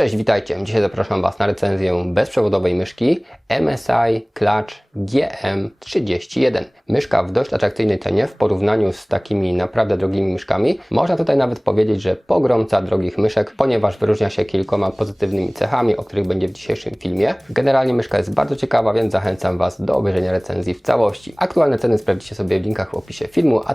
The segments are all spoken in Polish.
Cześć, witajcie. Dzisiaj zapraszam Was na recenzję bezprzewodowej myszki MSI Clutch GM31. Myszka w dość atrakcyjnej cenie w porównaniu z takimi naprawdę drogimi myszkami. Można tutaj nawet powiedzieć, że pogromca drogich myszek, ponieważ wyróżnia się kilkoma pozytywnymi cechami, o których będzie w dzisiejszym filmie. Generalnie myszka jest bardzo ciekawa, więc zachęcam Was do obejrzenia recenzji w całości. Aktualne ceny sprawdzicie sobie w linkach w opisie filmu, a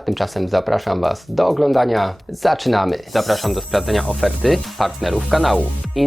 tymczasem zapraszam Was do oglądania. Zaczynamy! Zapraszam do sprawdzenia oferty partnerów kanału.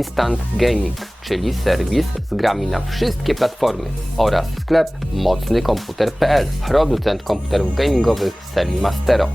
Instant Gaming, czyli serwis z grami na wszystkie platformy oraz sklep mocnykomputer.pl, producent komputerów gamingowych serii Mastero.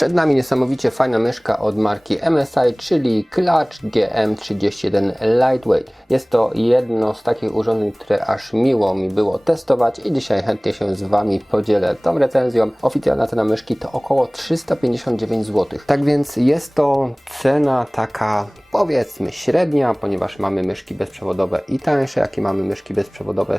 Przed nami niesamowicie fajna myszka od marki MSI, czyli Clutch GM31 Lightweight. Jest to jedno z takich urządzeń, które aż miło mi było testować i dzisiaj chętnie się z Wami podzielę tą recenzją. Oficjalna cena myszki to około 359 zł. Tak więc jest to cena taka powiedzmy średnia, ponieważ mamy myszki bezprzewodowe i tańsze, jak i mamy myszki bezprzewodowe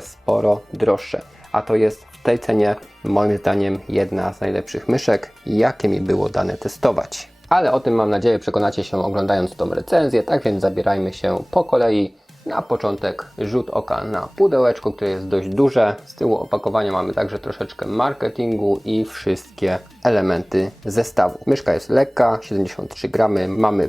sporo droższe. A to jest w tej cenie moim zdaniem jedna z najlepszych myszek, jakie mi było dane testować. Ale o tym mam nadzieję przekonacie się oglądając tą recenzję, tak więc zabierajmy się po kolei. Na początek rzut oka na pudełeczko, które jest dość duże. Z tyłu opakowania mamy także troszeczkę marketingu i wszystkie elementy zestawu. Myszka jest lekka, 73 gramy. Mamy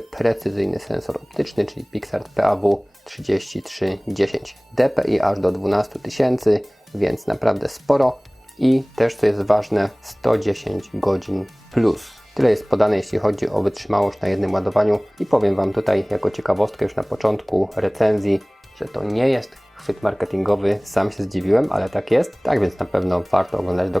precyzyjny sensor optyczny, czyli Pixart PAW 3310. DPI aż do 12 tysięcy, więc naprawdę sporo. I też co jest ważne, 110 godzin plus. Tyle jest podane, jeśli chodzi o wytrzymałość na jednym ładowaniu. I powiem Wam tutaj jako ciekawostkę już na początku recenzji, że to nie jest chwyt marketingowy. Sam się zdziwiłem, ale tak jest. Tak więc na pewno warto oglądać do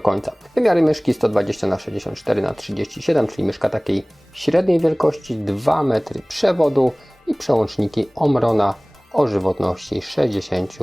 końca. Wymiary myszki 120 na 64 na 37, czyli myszka takiej średniej wielkości, 2 metry przewodu i przełączniki Omrona o żywotności 60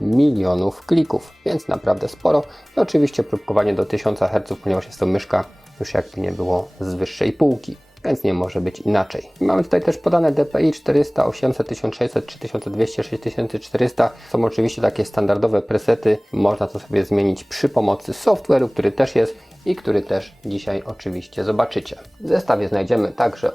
milionów klików, więc naprawdę sporo. I oczywiście próbkowanie do 1000 Hz, ponieważ jest to myszka już jakby nie było z wyższej półki, więc nie może być inaczej. Mamy tutaj też podane DPI 400, 800, 1600, 3200, 6400. Są oczywiście takie standardowe presety. Można to sobie zmienić przy pomocy software'u, który też jest i który też dzisiaj oczywiście zobaczycie. W zestawie znajdziemy także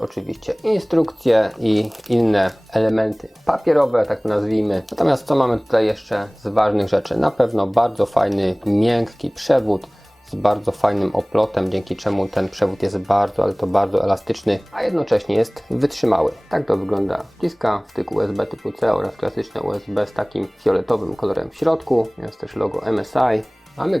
oczywiście instrukcje i inne elementy papierowe, tak to nazwijmy. Natomiast co mamy tutaj jeszcze z ważnych rzeczy? Na pewno bardzo fajny, miękki przewód z bardzo fajnym oplotem, dzięki czemu ten przewód jest bardzo, ale to bardzo elastyczny, a jednocześnie jest wytrzymały. Tak to wygląda wciska, styk USB typu C oraz klasyczne USB z takim fioletowym kolorem w środku. Jest też logo MSI. Mamy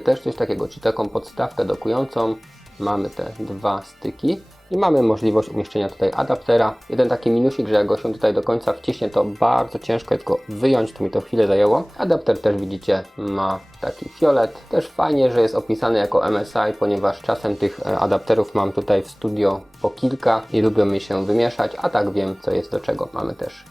też coś takiego, czyli taką podstawkę dokującą. Mamy te dwa styki i mamy możliwość umieszczenia tutaj adaptera. Jeden taki minusik, że jak go się tutaj do końca wciśnie, to bardzo ciężko jest go wyjąć, to mi to chwilę zajęło. Adapter też widzicie ma taki fiolet. Też fajnie, że jest opisany jako MSI, ponieważ czasem tych e, adapterów mam tutaj w studio po kilka i lubią mi się wymieszać, a tak wiem co jest do czego. Mamy też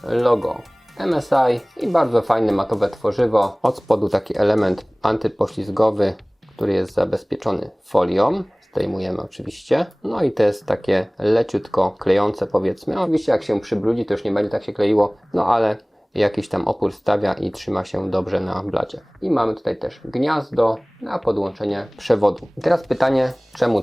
logo MSI i bardzo fajne matowe tworzywo. Od spodu taki element antypoślizgowy, który jest zabezpieczony folią. Zdejmujemy oczywiście. No i to jest takie leciutko klejące powiedzmy. Oczywiście jak się przybrudzi to już nie będzie tak się kleiło, no ale jakiś tam opór stawia i trzyma się dobrze na blacie. I mamy tutaj też gniazdo na podłączenie przewodu. I teraz pytanie, czemu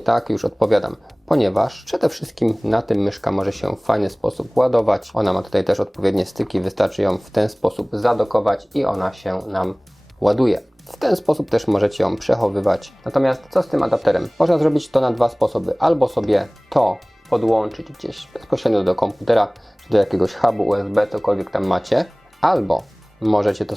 tak? Już odpowiadam. Ponieważ przede wszystkim na tym myszka może się w fajny sposób ładować. Ona ma tutaj też odpowiednie styki, wystarczy ją w ten sposób zadokować i ona się nam ładuje. W ten sposób też możecie ją przechowywać. Natomiast co z tym adapterem? Można zrobić to na dwa sposoby. Albo sobie to podłączyć gdzieś bezpośrednio do komputera, czy do jakiegoś hubu USB, cokolwiek tam macie. Albo możecie to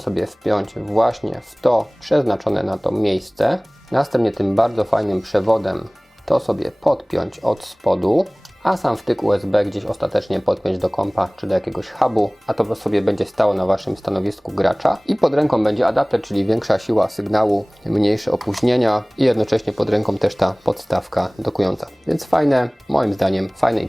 sobie wpiąć właśnie w to przeznaczone na to miejsce. Następnie tym bardzo fajnym przewodem to sobie podpiąć od spodu, a sam wtyk USB gdzieś ostatecznie podpiąć do kompa czy do jakiegoś hubu, a to sobie będzie stało na Waszym stanowisku gracza. I pod ręką będzie adapter, czyli większa siła sygnału, mniejsze opóźnienia i jednocześnie pod ręką też ta podstawka dokująca. Więc fajne, moim zdaniem fajne i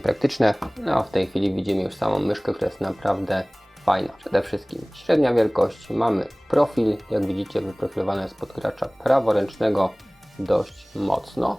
praktyczne. No w tej chwili widzimy już samą myszkę, która jest naprawdę fajna. Przede wszystkim średnia wielkość, mamy profil, jak widzicie wyprofilowany jest pod gracza praworęcznego dość mocno.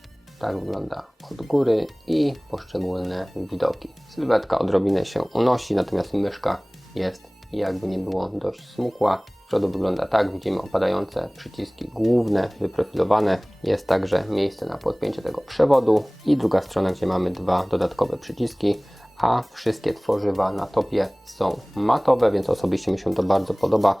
Tak wygląda od góry i poszczególne widoki. Sylwetka odrobinę się unosi, natomiast myszka jest jakby nie było dość smukła. przodu wygląda tak, widzimy opadające przyciski główne, wyprofilowane. Jest także miejsce na podpięcie tego przewodu i druga strona, gdzie mamy dwa dodatkowe przyciski, a wszystkie tworzywa na topie są matowe, więc osobiście mi się to bardzo podoba.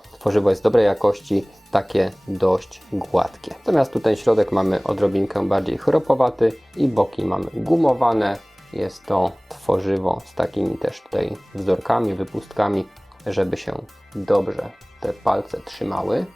Tworzywo jest dobrej jakości, takie dość gładkie. Natomiast tutaj środek mamy odrobinkę bardziej chropowaty i boki mamy gumowane. Jest to tworzywo z takimi też tutaj wzorkami, wypustkami, żeby się dobrze te palce trzymały.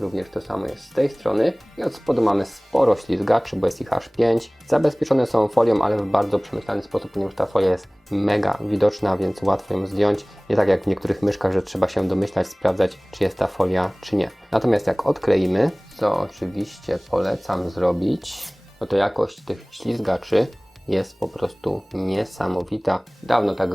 Również to samo jest z tej strony. I od spodu mamy sporo ślizgaczy, bo jest ich aż 5. Zabezpieczone są folią, ale w bardzo przemyślany sposób, ponieważ ta folia jest mega widoczna, więc łatwo ją zdjąć. Nie tak jak w niektórych myszkach, że trzeba się domyślać, sprawdzać, czy jest ta folia, czy nie. Natomiast jak odkleimy, co oczywiście polecam zrobić, no to jakość tych ślizgaczy jest po prostu niesamowita. Dawno tak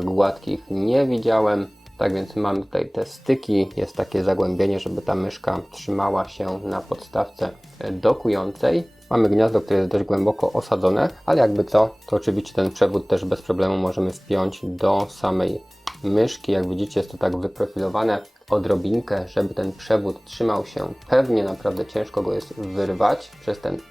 gładkich nie widziałem. Tak więc mamy tutaj te styki, jest takie zagłębienie, żeby ta myszka trzymała się na podstawce dokującej. Mamy gniazdo, które jest dość głęboko osadzone, ale jakby co, to oczywiście ten przewód też bez problemu możemy wpiąć do samej myszki. Jak widzicie jest to tak wyprofilowane odrobinkę, żeby ten przewód trzymał się pewnie, naprawdę ciężko go jest wyrwać przez ten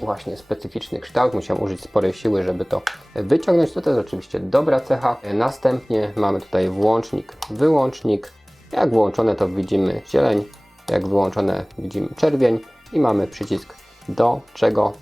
właśnie specyficzny kształt. Musiałem użyć sporej siły, żeby to wyciągnąć. To jest oczywiście dobra cecha. Następnie mamy tutaj włącznik, wyłącznik. Jak włączone to widzimy zieleń, jak wyłączone widzimy czerwień i mamy przycisk do czego?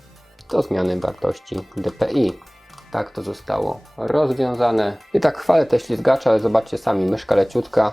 Do zmiany wartości DPI. Tak to zostało rozwiązane. I tak chwalę te ślizgacze, ale zobaczcie sami, myszka leciutka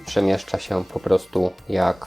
przemieszcza się po prostu jak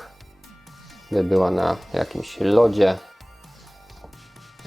by była na jakimś lodzie.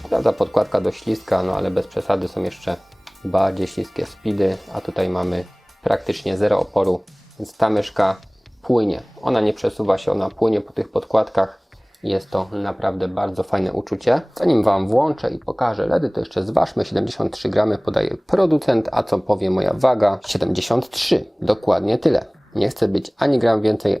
Prawda, podkładka do śliska, no ale bez przesady są jeszcze bardziej śliskie speedy, a tutaj mamy praktycznie zero oporu, więc ta myszka płynie. Ona nie przesuwa się, ona płynie po tych podkładkach. Jest to naprawdę bardzo fajne uczucie. Zanim Wam włączę i pokażę LEDy, to jeszcze zważmy. 73 gramy podaje producent, a co powie moja waga? 73. Dokładnie tyle. Nie chcę być ani gram więcej,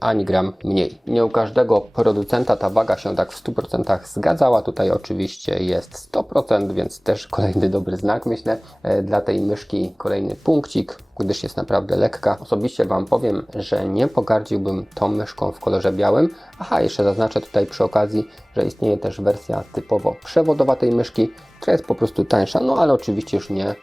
ani gram mniej. Nie u każdego producenta ta waga się tak w 100% zgadzała. Tutaj oczywiście jest 100%, więc też kolejny dobry znak, myślę, e, dla tej myszki. Kolejny punkcik, gdyż jest naprawdę lekka. Osobiście Wam powiem, że nie pogardziłbym tą myszką w kolorze białym. Aha, jeszcze zaznaczę tutaj przy okazji, że istnieje też wersja typowo przewodowa tej myszki, która jest po prostu tańsza, no ale oczywiście już nie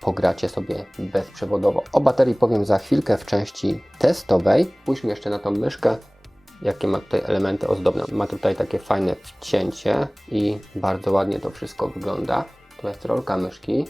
pogracie sobie bezprzewodowo. O baterii powiem za chwilkę w części testowej. Spójrzmy jeszcze na tą myszkę, jakie ma tutaj elementy ozdobne. Ma tutaj takie fajne wcięcie i bardzo ładnie to wszystko wygląda. To jest rolka myszki,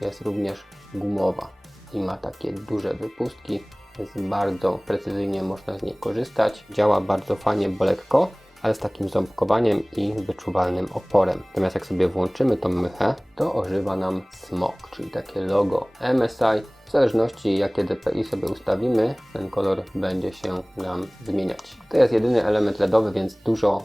jest również gumowa i ma takie duże wypustki. Jest bardzo precyzyjnie można z niej korzystać. Działa bardzo fajnie, bo lekko, ale z takim ząbkowaniem i wyczuwalnym oporem. Natomiast jak sobie włączymy tą mychę, to ożywa nam smok, czyli takie logo MSI. W zależności jakie DPI sobie ustawimy, ten kolor będzie się nam zmieniać. To jest jedyny element LEDowy, więc dużo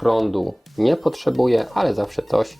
prądu nie potrzebuje, ale zawsze coś.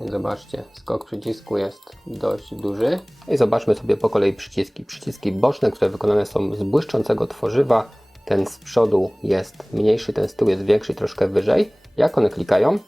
Zobaczcie, skok przycisku jest dość duży. I zobaczmy sobie po kolei przyciski. Przyciski boczne, które wykonane są z błyszczącego tworzywa. Ten z przodu jest mniejszy, ten z tyłu jest większy, troszkę wyżej. Jak one klikają?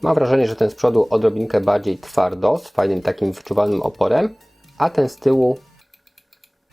Mam wrażenie, że ten z przodu odrobinkę bardziej twardo, z fajnym takim wyczuwalnym oporem, a ten z tyłu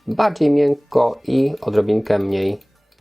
bardziej miękko i odrobinkę mniej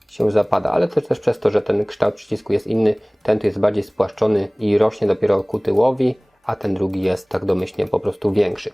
się zapada, ale to też przez to, że ten kształt przycisku jest inny. Ten tu jest bardziej spłaszczony i rośnie dopiero ku tyłowi, a ten drugi jest tak domyślnie po prostu większy.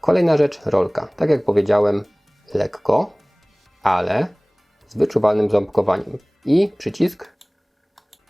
Kolejna rzecz, rolka. Tak jak powiedziałem, lekko, ale z wyczuwalnym ząbkowaniem. I przycisk,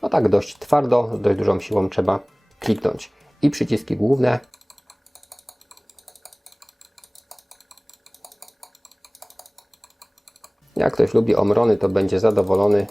no tak dość twardo, z dość dużą siłą trzeba kliknąć. I przyciski główne Jak ktoś lubi omrony, to będzie zadowolony.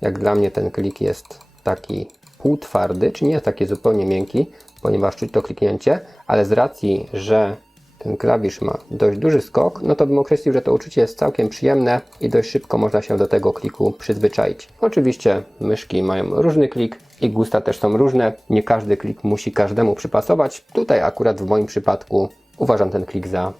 Jak dla mnie ten klik jest taki półtwardy, czy nie jest taki zupełnie miękki, ponieważ czuć to kliknięcie, ale z racji, że ten klawisz ma dość duży skok, no to bym określił, że to uczucie jest całkiem przyjemne i dość szybko można się do tego kliku przyzwyczaić. Oczywiście myszki mają różny klik i gusta też są różne. Nie każdy klik musi każdemu przypasować. Tutaj akurat w moim przypadku uważam ten klik za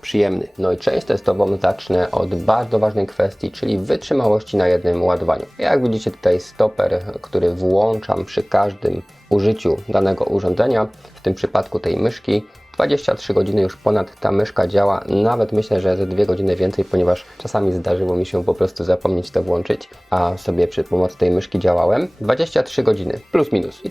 przyjemny. No i część testową zacznę od bardzo ważnej kwestii, czyli wytrzymałości na jednym ładowaniu. Jak widzicie tutaj stoper, który włączam przy każdym użyciu danego urządzenia, w tym przypadku tej myszki, 23 godziny już ponad ta myszka działa, nawet myślę, że ze 2 godziny więcej, ponieważ czasami zdarzyło mi się po prostu zapomnieć to włączyć, a sobie przy pomocy tej myszki działałem. 23 godziny, plus minus. I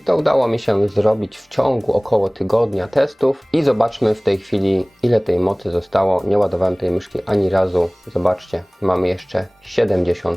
to udało mi się zrobić w ciągu około tygodnia testów i zobaczmy w tej chwili ile tej mocy zostało. Nie ładowałem tej myszki ani razu. Zobaczcie, mamy jeszcze 70%.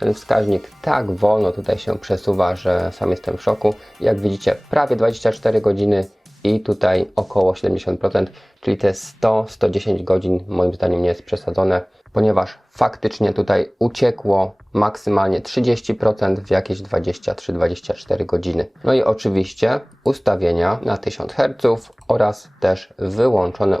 Ten wskaźnik tak wolno tutaj się przesuwa, że sam jestem w szoku. Jak widzicie, prawie 24 godziny i tutaj około 70%, czyli te 100-110 godzin moim zdaniem nie jest przesadzone, ponieważ faktycznie tutaj uciekło maksymalnie 30% w jakieś 23-24 godziny. No i oczywiście ustawienia na 1000 Hz oraz też wyłączone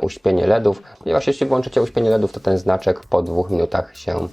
uśpienie LEDów, ponieważ jeśli włączycie uśpienie LEDów, to ten znaczek po dwóch minutach się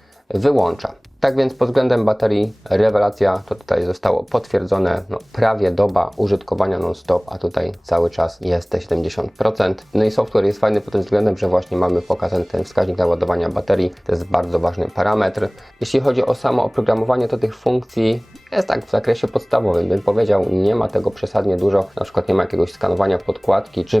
wyłącza. Tak więc pod względem baterii rewelacja, to tutaj zostało potwierdzone, no, prawie doba użytkowania non-stop, a tutaj cały czas jest te 70%. No i software jest fajny pod tym względem, że właśnie mamy pokazany ten wskaźnik naładowania baterii, to jest bardzo ważny parametr. Jeśli chodzi o samo oprogramowanie, to tych funkcji jest tak w zakresie podstawowym, bym powiedział, nie ma tego przesadnie dużo, na przykład nie ma jakiegoś skanowania podkładki czy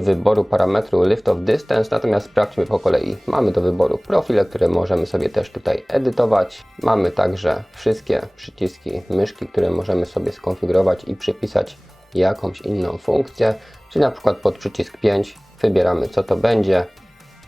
wyboru parametru lift of distance, natomiast sprawdźmy po kolei. Mamy do wyboru profile, które możemy sobie też tutaj edytować. Mamy także wszystkie przyciski myszki, które możemy sobie skonfigurować i przypisać jakąś inną funkcję, czyli na przykład pod przycisk 5 wybieramy co to będzie,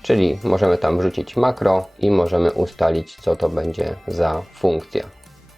czyli możemy tam wrzucić makro i możemy ustalić co to będzie za funkcja.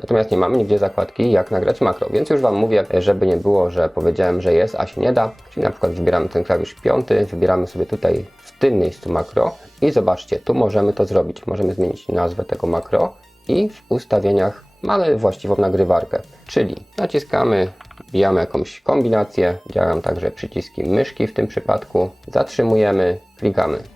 Natomiast nie mamy nigdzie zakładki jak nagrać makro, więc już Wam mówię, żeby nie było, że powiedziałem, że jest, a się nie da. Czyli na przykład wybieramy ten klawisz piąty, wybieramy sobie tutaj w tym miejscu makro i zobaczcie, tu możemy to zrobić. Możemy zmienić nazwę tego makro i w ustawieniach mamy właściwą nagrywarkę, czyli naciskamy, wbijamy jakąś kombinację, działają także przyciski myszki w tym przypadku, zatrzymujemy, klikamy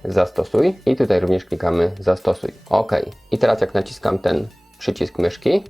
zastosuj i tutaj również klikamy zastosuj. OK. I teraz jak naciskam ten przycisk myszki,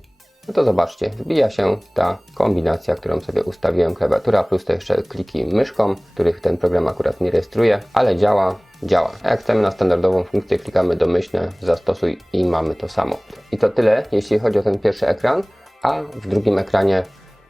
no to zobaczcie, wbija się ta kombinacja, którą sobie ustawiłem, klawiatura plus te jeszcze kliki myszką, których ten program akurat nie rejestruje, ale działa, działa. A jak chcemy na standardową funkcję, klikamy domyślne, zastosuj i mamy to samo. I to tyle, jeśli chodzi o ten pierwszy ekran, a w drugim ekranie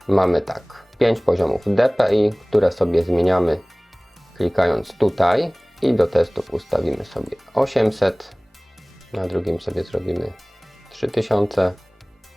mamy tak, 5 poziomów DPI, które sobie zmieniamy klikając tutaj i do testów ustawimy sobie 800, na drugim sobie zrobimy 3000,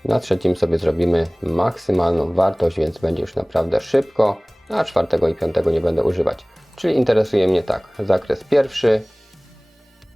na trzecim sobie zrobimy maksymalną wartość, więc będzie już naprawdę szybko, a czwartego i piątego nie będę używać. Czyli interesuje mnie tak, zakres pierwszy,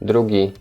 drugi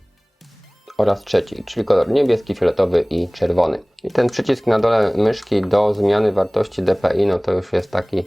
oraz trzeci, czyli kolor niebieski, fioletowy i czerwony. I ten przycisk na dole myszki do zmiany wartości DPI, no to już jest taki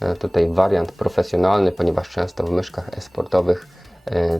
e, tutaj wariant profesjonalny, ponieważ często w myszkach e-sportowych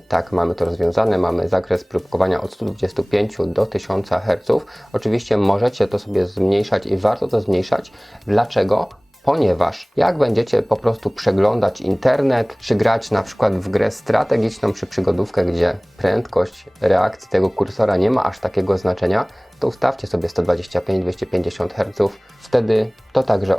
tak mamy to rozwiązane. Mamy zakres próbkowania od 125 do 1000 Hz. Oczywiście możecie to sobie zmniejszać i warto to zmniejszać. Dlaczego? Ponieważ jak będziecie po prostu przeglądać internet, czy grać na przykład w grę strategiczną, czy przygodówkę, gdzie prędkość reakcji tego kursora nie ma aż takiego znaczenia, to ustawcie sobie 125-250 Hz. Wtedy to także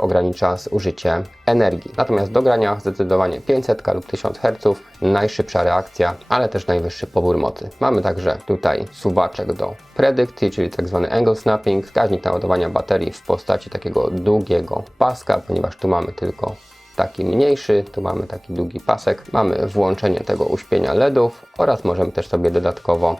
ogranicza zużycie energii. Natomiast do grania zdecydowanie 500 lub 1000 Hz, najszybsza reakcja, ale też najwyższy pobór mocy. Mamy także tutaj suwaczek do predykcji, czyli tak zwany angle snapping, wskaźnik naładowania baterii w postaci takiego długiego paska, ponieważ tu mamy tylko taki mniejszy, tu mamy taki długi pasek, mamy włączenie tego uśpienia LEDów oraz możemy też sobie dodatkowo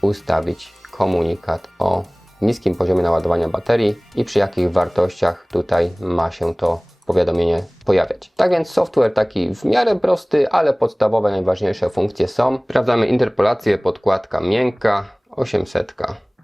ustawić komunikat o niskim poziomie naładowania baterii i przy jakich wartościach tutaj ma się to powiadomienie pojawiać. Tak więc software taki w miarę prosty, ale podstawowe, najważniejsze funkcje są. Sprawdzamy interpolację, podkładka miękka, 800,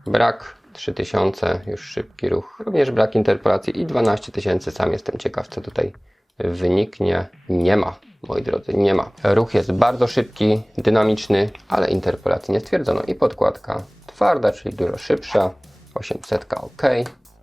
brak, 3000, już szybki ruch, również brak interpolacji i 12 tysięcy, sam jestem ciekaw co tutaj wyniknie. Nie ma, moi drodzy, nie ma. Ruch jest bardzo szybki, dynamiczny, ale interpolacji nie stwierdzono i podkładka twarda, czyli dużo szybsza, 800 ok,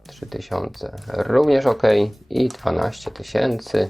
3000 również ok. I 12 tysięcy.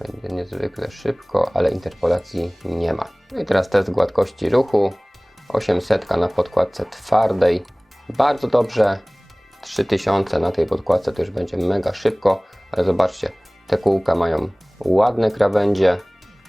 Będzie niezwykle szybko, ale interpolacji nie ma. No i teraz test gładkości ruchu, 800 na podkładce twardej, bardzo dobrze, 3000 na tej podkładce to już będzie mega szybko, ale zobaczcie, te kółka mają ładne krawędzie,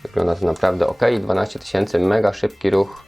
wygląda to naprawdę ok, 12 tysięcy, mega szybki ruch,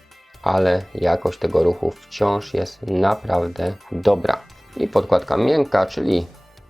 ale jakość tego ruchu wciąż jest naprawdę dobra. I podkładka miękka, czyli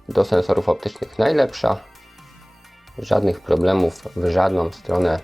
do sensorów optycznych najlepsza. Żadnych problemów w żadną stronę,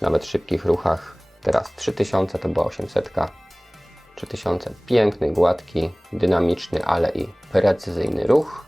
nawet szybkich ruchach. Teraz 3000 to była 800. 3000 piękny, gładki, dynamiczny, ale i precyzyjny ruch.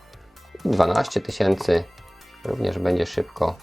I 12 tysięcy również będzie szybko,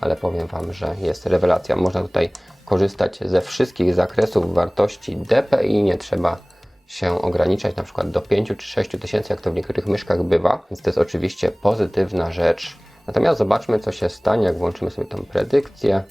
ale powiem Wam, że jest rewelacja. Można tutaj korzystać ze wszystkich zakresów wartości DPI, nie trzeba się ograniczać na przykład do 5 czy 6 tysięcy, jak to w niektórych myszkach bywa, więc to jest oczywiście pozytywna rzecz. Natomiast zobaczmy, co się stanie, jak włączymy sobie tą predykcję.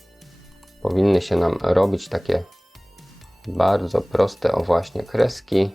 Powinny się nam robić takie bardzo proste, o właśnie, kreski.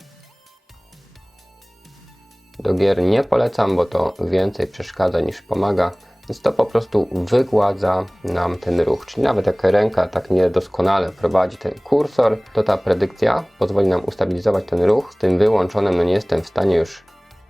Do gier nie polecam, bo to więcej przeszkadza niż pomaga, więc to po prostu wygładza nam ten ruch. Czyli nawet jak ręka tak niedoskonale prowadzi ten kursor, to ta predykcja pozwoli nam ustabilizować ten ruch. Z tym wyłączonym no nie jestem w stanie już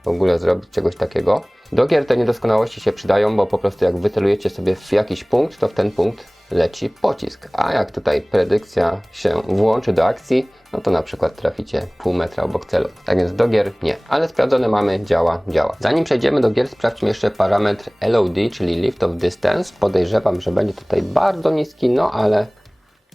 w ogóle zrobić czegoś takiego. Do gier te niedoskonałości się przydają, bo po prostu jak wycelujecie sobie w jakiś punkt, to w ten punkt leci pocisk. A jak tutaj predykcja się włączy do akcji, no to na przykład traficie pół metra obok celu. Tak więc do gier nie, ale sprawdzone mamy, działa, działa. Zanim przejdziemy do gier, sprawdźmy jeszcze parametr LOD, czyli Lift of Distance. Podejrzewam, że będzie tutaj bardzo niski, no ale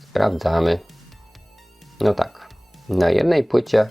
sprawdzamy. No tak, na jednej płycie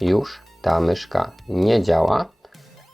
już ta myszka nie działa,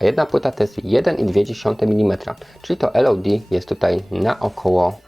a jedna płyta to jest 1,2 mm, czyli to LOD jest tutaj na około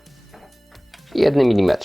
1 mm.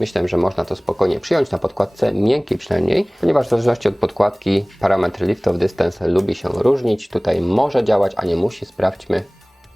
Myślę, że można to spokojnie przyjąć na podkładce miękkiej przynajmniej, ponieważ w zależności od podkładki parametr lift of distance lubi się różnić. Tutaj może działać, a nie musi. Sprawdźmy.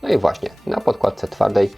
No i właśnie, na podkładce twardej,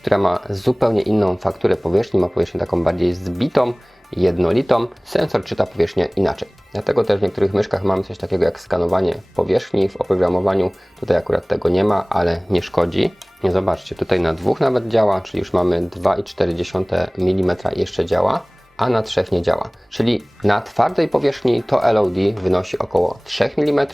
która ma zupełnie inną fakturę powierzchni, ma powierzchnię taką bardziej zbitą, jednolitą, sensor czyta powierzchnię inaczej. Dlatego też w niektórych myszkach mamy coś takiego jak skanowanie powierzchni w oprogramowaniu. Tutaj akurat tego nie ma, ale nie szkodzi. Nie zobaczcie, tutaj na dwóch nawet działa, czyli już mamy 2,4 mm jeszcze działa, a na trzech nie działa. Czyli na twardej powierzchni to LOD wynosi około 3 mm,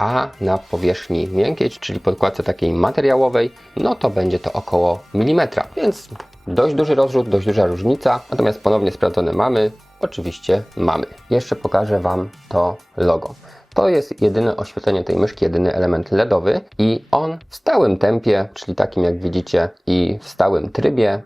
a na powierzchni miękkiej, czyli podkładce takiej materiałowej, no to będzie to około milimetra. Więc dość duży rozrzut, dość duża różnica. Natomiast ponownie sprawdzone mamy, oczywiście mamy. Jeszcze pokażę Wam to logo. To jest jedyne oświetlenie tej myszki, jedyny element LEDowy i on w stałym tempie, czyli takim jak widzicie i w stałym trybie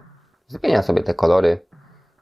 zmienia sobie te kolory.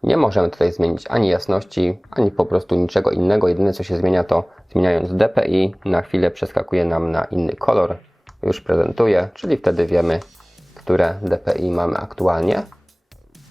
Nie możemy tutaj zmienić ani jasności, ani po prostu niczego innego. Jedyne co się zmienia to zmieniając DPI na chwilę przeskakuje nam na inny kolor. Już prezentuje, czyli wtedy wiemy, które DPI mamy aktualnie.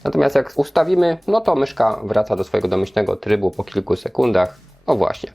Natomiast jak ustawimy, no to myszka wraca do swojego domyślnego trybu po kilku sekundach. O właśnie.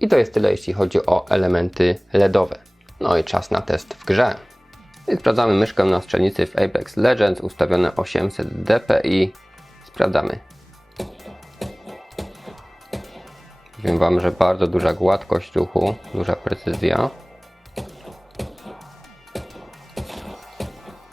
I to jest tyle, jeśli chodzi o elementy LEDowe. No i czas na test w grze. I sprawdzamy myszkę na strzelnicy w Apex Legends, ustawione 800 dpi. Sprawdzamy. Powiem Wam, że bardzo duża gładkość ruchu, duża precyzja.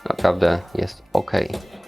Naprawdę jest ok.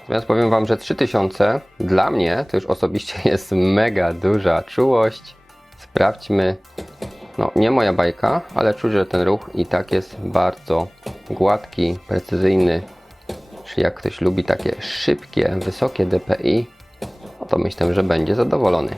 Natomiast powiem Wam, że 3000 dla mnie to już osobiście jest mega duża czułość. Sprawdźmy. No, nie moja bajka, ale czuć, że ten ruch i tak jest bardzo gładki, precyzyjny. Czyli jak ktoś lubi takie szybkie, wysokie DPI, no to myślę, że będzie zadowolony.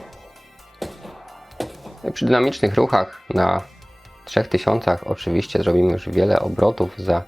Przy dynamicznych ruchach na 3000 oczywiście zrobimy już wiele obrotów za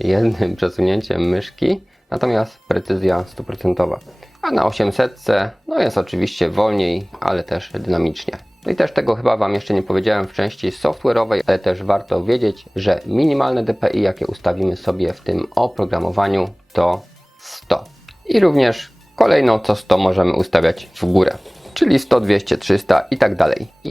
jednym przesunięciem myszki, natomiast precyzja 100%. A na 800 no jest oczywiście wolniej, ale też dynamicznie. No i też tego chyba Wam jeszcze nie powiedziałem w części software'owej, ale też warto wiedzieć, że minimalne DPI, jakie ustawimy sobie w tym oprogramowaniu, to 100. I również kolejno co 100 możemy ustawiać w górę, czyli 100, 200, 300 i tak dalej. I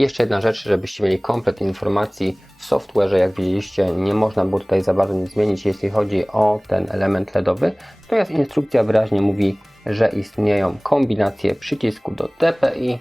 jeszcze jedna rzecz, żebyście mieli komplet informacji w software'ze, jak widzieliście, nie można było tutaj za bardzo nic zmienić, jeśli chodzi o ten element LEDowy. Natomiast instrukcja wyraźnie mówi, że istnieją kombinacje przycisku do DPI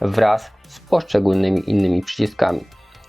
wraz z poszczególnymi innymi przyciskami.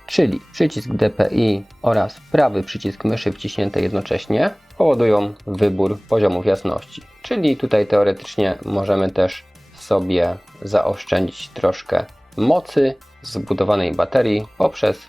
Czyli przycisk DPI oraz prawy przycisk myszy wciśnięte jednocześnie powodują wybór poziomów jasności. Czyli tutaj teoretycznie możemy też sobie zaoszczędzić troszkę mocy zbudowanej baterii poprzez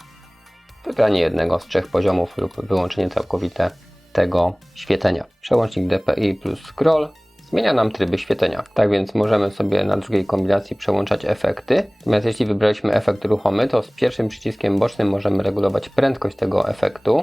wybranie jednego z trzech poziomów lub wyłączenie całkowite tego świecenia. Przełącznik DPI plus scroll zmienia nam tryby świecenia. Tak więc możemy sobie na drugiej kombinacji przełączać efekty. Natomiast jeśli wybraliśmy efekt ruchomy, to z pierwszym przyciskiem bocznym możemy regulować prędkość tego efektu,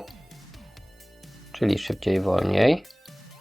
czyli szybciej, wolniej.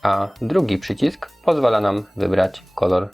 a drugi przycisk pozwala nam wybrać kolor.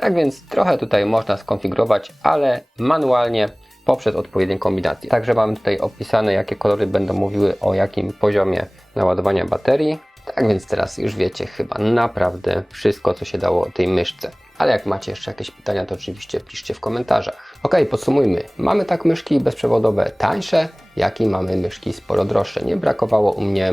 Tak więc trochę tutaj można skonfigurować, ale manualnie poprzez odpowiednie kombinacje. Także mamy tutaj opisane, jakie kolory będą mówiły o jakim poziomie naładowania baterii. Tak więc teraz już wiecie chyba naprawdę wszystko, co się dało tej myszce. Ale jak macie jeszcze jakieś pytania, to oczywiście piszcie w komentarzach. Ok, podsumujmy. Mamy tak myszki bezprzewodowe tańsze, jak i mamy myszki sporo droższe. Nie brakowało u mnie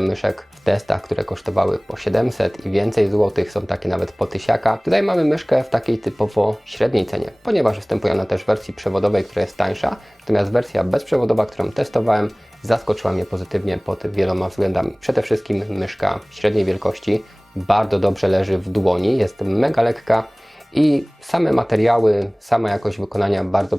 myszek testach, które kosztowały po 700 i więcej złotych, są takie nawet po tysiaka. Tutaj mamy myszkę w takiej typowo średniej cenie, ponieważ występuje ona też w wersji przewodowej, która jest tańsza, natomiast wersja bezprzewodowa, którą testowałem, zaskoczyła mnie pozytywnie pod wieloma względami. Przede wszystkim myszka średniej wielkości bardzo dobrze leży w dłoni, jest mega lekka i same materiały, sama jakość wykonania bardzo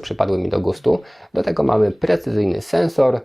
przypadły mi do gustu. Do tego mamy precyzyjny sensor,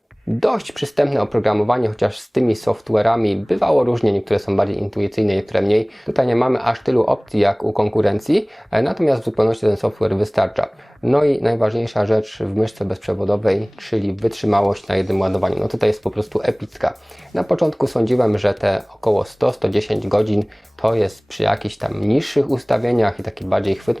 dość przystępne oprogramowanie, chociaż z tymi software'ami bywało różnie, niektóre są bardziej intuicyjne, niektóre mniej. Tutaj nie mamy aż tylu opcji jak u konkurencji, e, natomiast w zupełności ten software wystarcza. No i najważniejsza rzecz w myszce bezprzewodowej, czyli wytrzymałość na jednym ładowaniu. No tutaj jest po prostu epicka. Na początku sądziłem, że te około 100-110 godzin to jest przy jakichś tam niższych ustawieniach i taki bardziej chwyt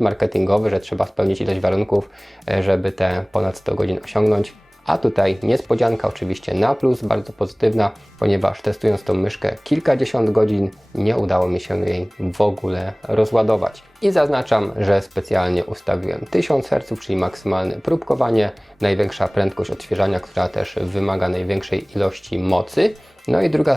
marketingowy, że trzeba spełnić ilość warunków, e, żeby te ponad 100 godzin osiągnąć. A tutaj niespodzianka oczywiście na plus, bardzo pozytywna, ponieważ testując tą myszkę kilkadziesiąt godzin nie udało mi się jej w ogóle rozładować. I zaznaczam, że specjalnie ustawiłem 1000 Hz, czyli maksymalne próbkowanie, największa prędkość odświeżania, która też wymaga największej ilości mocy. No i druga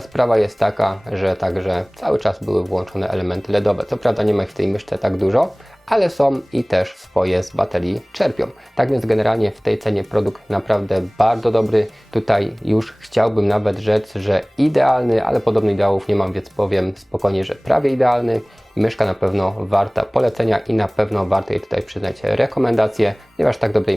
sprawa jest taka, że także cały czas były włączone elementy LEDowe. Co prawda nie ma ich w tej myszce tak dużo, ale są i też swoje z baterii czerpią. Tak więc generalnie w tej cenie produkt naprawdę bardzo dobry. Tutaj już chciałbym nawet rzec, że idealny, ale podobnych ideałów nie mam, więc powiem spokojnie, że prawie idealny. Myszka na pewno warta polecenia i na pewno warto jej tutaj przyznać rekomendacje, ponieważ tak dobrej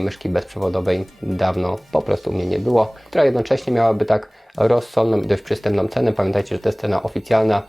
myszki bezprzewodowej dawno po prostu u mnie nie było, która jednocześnie miałaby tak rozsądną i dość przystępną cenę. Pamiętajcie, że to jest cena oficjalna,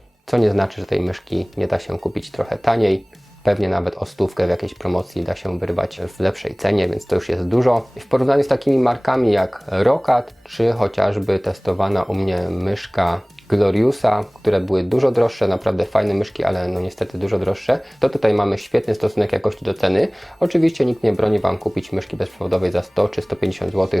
co nie znaczy, że tej myszki nie da się kupić trochę taniej. Pewnie nawet o stówkę w jakiejś promocji da się wyrwać w lepszej cenie, więc to już jest dużo. W porównaniu z takimi markami jak Rokat, czy chociażby testowana u mnie myszka Gloriusa, które były dużo droższe, naprawdę fajne myszki, ale no niestety dużo droższe, to tutaj mamy świetny stosunek jakości do ceny. Oczywiście nikt nie broni Wam kupić myszki bezprzewodowej za 100 czy 150 zł,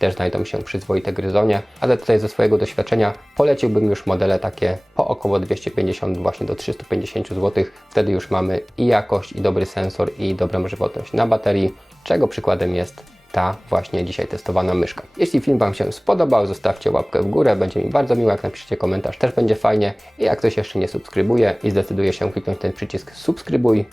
też znajdą się przyzwoite gryzonie, ale tutaj ze swojego doświadczenia poleciłbym już modele takie po około 250 właśnie do 350 zł. Wtedy już mamy i jakość, i dobry sensor, i dobrą żywotność na baterii, czego przykładem jest ta właśnie dzisiaj testowana myszka. Jeśli film Wam się spodobał, zostawcie łapkę w górę, będzie mi bardzo miło, jak napiszecie komentarz, też będzie fajnie. I jak ktoś jeszcze nie subskrybuje i zdecyduje się kliknąć ten przycisk subskrybuj,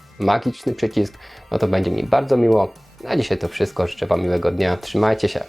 magiczny przycisk, no to będzie mi bardzo miło. Na dzisiaj to wszystko, życzę Wam miłego dnia, trzymajcie się.